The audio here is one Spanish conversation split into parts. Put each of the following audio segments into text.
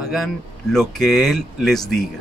hagan lo que Él les diga.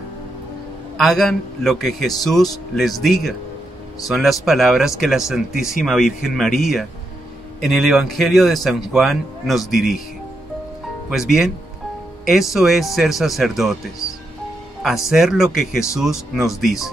Hagan lo que Jesús les diga. Son las palabras que la Santísima Virgen María en el Evangelio de San Juan nos dirige. Pues bien, eso es ser sacerdotes, hacer lo que Jesús nos dice.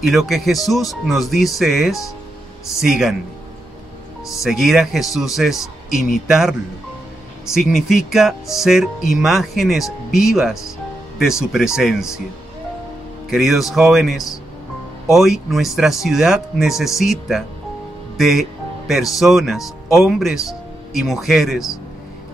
Y lo que Jesús nos dice es, síganme. Seguir a Jesús es imitarlo. Significa ser imágenes vivas de su presencia. Queridos jóvenes, hoy nuestra ciudad necesita de personas, hombres y mujeres,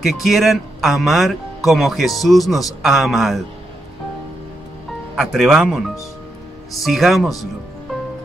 que quieran amar como Jesús nos ha amado. Atrevámonos, sigámoslo,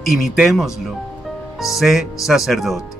imitémoslo, sé sacerdote.